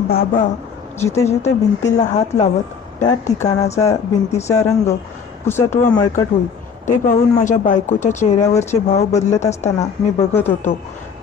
बाबा जिथे जिथे भिंतीला हात लावत त्या ठिकाणाचा भिंतीचा रंग पुसट व मळकट होईल ते पाहून माझ्या बायकोच्या चेहऱ्यावरचे भाव बदलत असताना मी बघत होतो.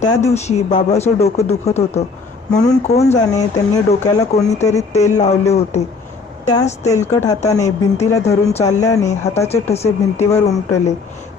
त्या दिवशी बाबाचं डोकं दुखत होतं. म्हणून कोण जाणे त्यांनी डोक्याला कोणीतरी तेल लावले होते. त्याच तेलकट हाताने भिंतीला धरून चालल्याने हाताचे ठसे भिंतीवर उमटले.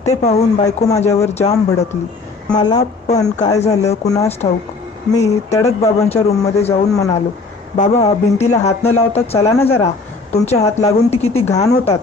ते पाहून बायको माझ्यावर जाम भडकली. मला पण काय झालं कुणास ठाऊक? मी तडक बाबांच्या रूममध्ये जाऊन म्हणालो बाबा भिंतीला हात न लावता चला ना जरा. तुमचे हात लागून ती किती घाण होतात.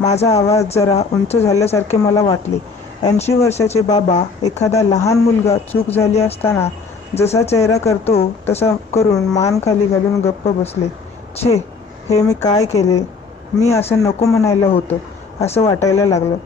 माझा आवाज जरा उंच झाल्यासारखे मला वाटले. ऐंशी वर्षाचे बाबा एखादा लहान मुलगा चूक झाली असताना जसा चेहरा करतो तसा करून मान खाली घालून गप्प बसले. छे हे मी काय केले? मी असं नको म्हणायला होतं असं वाटायला लागलं.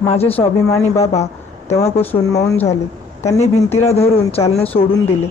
माझे स्वाभिमानी बाबा तेव्हापासून मौन झाले. त्यांनी भिंतीला धरून चालणं सोडून दिले.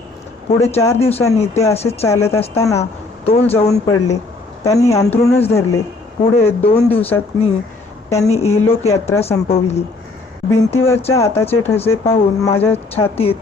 पुढे चार दिवसांनी ते असेच चालत असताना तोल जाऊन पडले. त्यांनी अंथरूणच धरले. पुढे दोन दिवसांनी त्यांनी इहलोक यात्रा संपविली. भिंतीवरच्या हाताचे ठसे पाहून माझ्या छातीत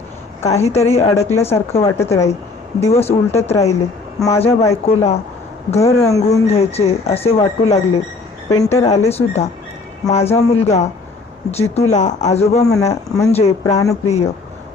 काहीतरी अडकल्यासारखं वाटत राहील दिवस उलटत राहिले. माझ्या बायकोला घर रंगवून घ्यायचे असे वाटू लागले. पेंटर आले सुद्धा. माझा मुलगा जितूला आजोबा म्हणा म्हणजे प्राणप्रिय.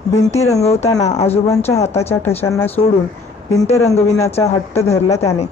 भिंती रंगवताना आजोबांच्या हाताच्या ठशांना सोडून भिंत रंगविण्याचा हट्ट धरला त्याने.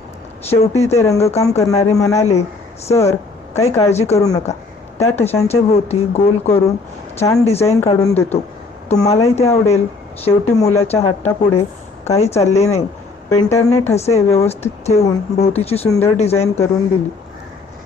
शेवटी ते रंगकाम करणारे म्हणाले सर काही काळजी करू नका. त्या ठशांच्या भोवती गोल करून छान डिझाईन काढून देतो. तुम्हालाही ते आवडेल. शेवटी मुलाच्या हट्टापुढे काही चालले नाही. पेंटरने ठसे व्यवस्थित ठेवून भोवतीची सुंदर डिझाईन करून दिली.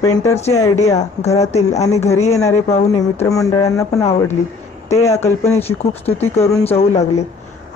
पेंटरची आयडिया घरातील आणि घरी येणारे पाहुणे मित्रमंडळांना पण आवडली. ते या कल्पनेची खूप स्तुती करून जाऊ लागले.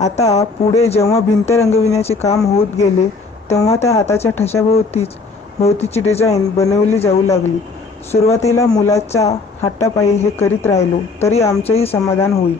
आता पुढे जेव्हा भिंत रंगविण्याचे काम होत गेले तेव्हा त्या हाताच्या ठशाभोवतीच भोवतीची डिझाईन बनवली जाऊ लागली. सुरुवातीला मुलाच्या हट्टापायी हे करीत राहिलो तरी आमचंही समाधान होईल.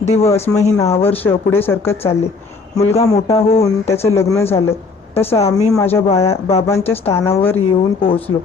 दिवस महिना वर्ष पुढे सरकत चालले. मुलगा मोठा होऊन त्याचं लग्न झालं. तसा मी माझ्या बाया बाबांच्या स्थानावर येऊन पोहोचलो.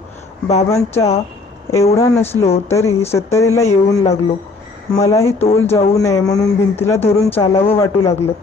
बाबांचा एवढा नसलो तरी सत्तरीला येऊन लागलो. मलाही तोल जाऊ नये म्हणून भिंतीला धरून चालावं वाटू लागलं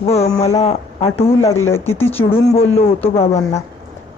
व मला आठवू लागलं किती चिडून बोललो होतो बाबांना.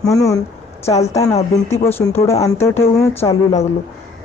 म्हणून चालताना भिंतीपासून थोडं अंतर ठेवूनच चालू लागलो.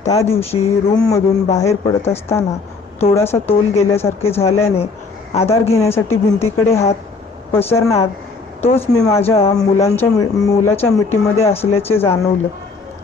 त्या दिवशी रूममधून बाहेर पडत असताना थोडासा तोल गेल्यासारखे झाल्याने आधार घेण्यासाठी भिंतीकडे हात पसरणार तोच मी माझ्या मुलांच्या मि मुलाच्या मिठीमध्ये असल्याचे जाणवलं.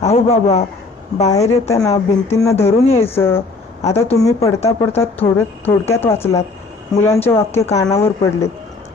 अहो बाबा बाहेर येताना भिंतींना धरून यायचं. आता तुम्ही पडता पडता थोडं थोडक्यात वाचलात. मुलांचे वाक्य कानावर पडले.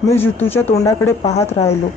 मी जितूच्या तोंडाकडे पाहत राहिलो.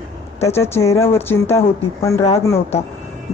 त्याच्या चेहऱ्यावर चिंता होती पण राग नव्हता.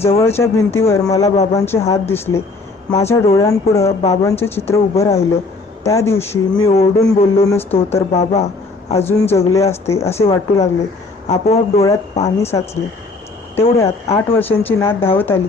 जवळच्या भिंतीवर मला बाबांचे हात दिसले. माझ्या डोळ्यांपुढं बाबांचे चित्र उभं राहिलं. त्या दिवशी मी ओरडून बोललो नसतो तर बाबा अजून जगले असते असे वाटू लागले. आपोआप डोळ्यात पाणी साचले. तेवढ्यात आठ वर्षांची नात धावत आली.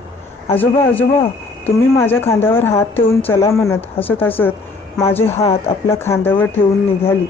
आजोबा आजोबा तुम्ही माझ्या खांद्यावर हात ठेवून चला म्हणत हसत हसत माझे हात आपल्या खांद्यावर ठेवून निघाली.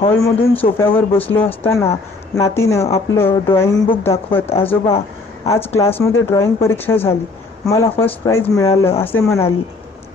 हॉलमधून सोफ्यावर बसलो असताना नातीनं आपलं ड्रॉइंग बुक दाखवत आजोबा आज क्लासमध्ये ड्रॉइंग परीक्षा झाली. मला फर्स्ट प्राईज मिळालं असे म्हणाली.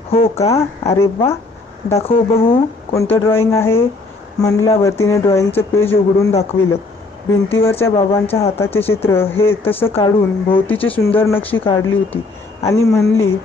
हो का? अरे वा! दाखव बघू कोणतं ड्रॉइंग आहे. म्हणल्यावर तिने ड्रॉइंगचं पेज उघडून दाखविलं. भिंतीवरच्या बाबांच्या हाताचे चित्र हे तसं काढून भोवतीची सुंदर नक्षी काढली होती. आणि म्हणली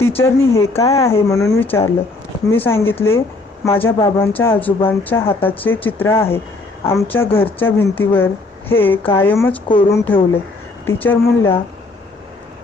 टीचरनी हे काय आहे म्हणून विचारलं. मी सांगितले माझ्या बाबांच्या आजोबांच्या हाताचे चित्र आहे. आमच्या घरच्या भिंतीवर हे कायमच कोरून ठेवले टीचर म्हणल्या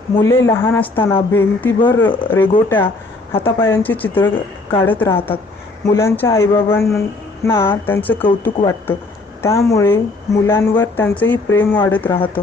मुले लहान असताना भिंतीभर रेगोट्या हातापायांचे चित्र काढत राहतात. मुलांच्या आईबाबांना त्यांचं कौतुक वाटतं. त्यामुळे मुलांवर त्यांचंही प्रेम वाढत राहतं.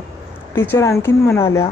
टीचर आणखीन म्हणाल्या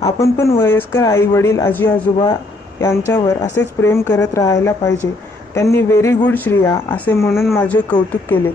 आपण पण वयस्कर आई वडील आजी आजोबा यांच्यावर असेच प्रेम करत राहायला पाहिजे. त्यांनी व्हेरी गुड श्रिया असे म्हणून माझे कौतुक केले.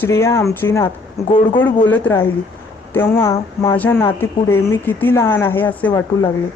श्रिया आमची नात गोड गोड बोलत राहिली. तेव्हा माझ्या नातीपुढे मी किती लहान आहे असे वाटू लागले.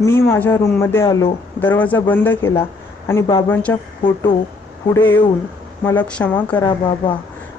मी माझ्या रूममध्ये आलो दरवाजा बंद केला आणि बाबांच्या फोटो पुढे येऊन मला क्षमा करा बाबा.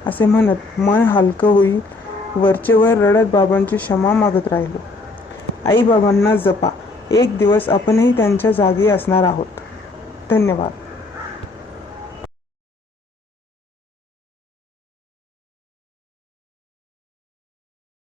असे म्हणत मन हलकं होईल वरचेवर रडत बाबांची क्षमा मागत राहिलो. आई बाबांना जपा एक दिवस आपणही त्यांच्या जागी असणार आहोत. धन्यवाद.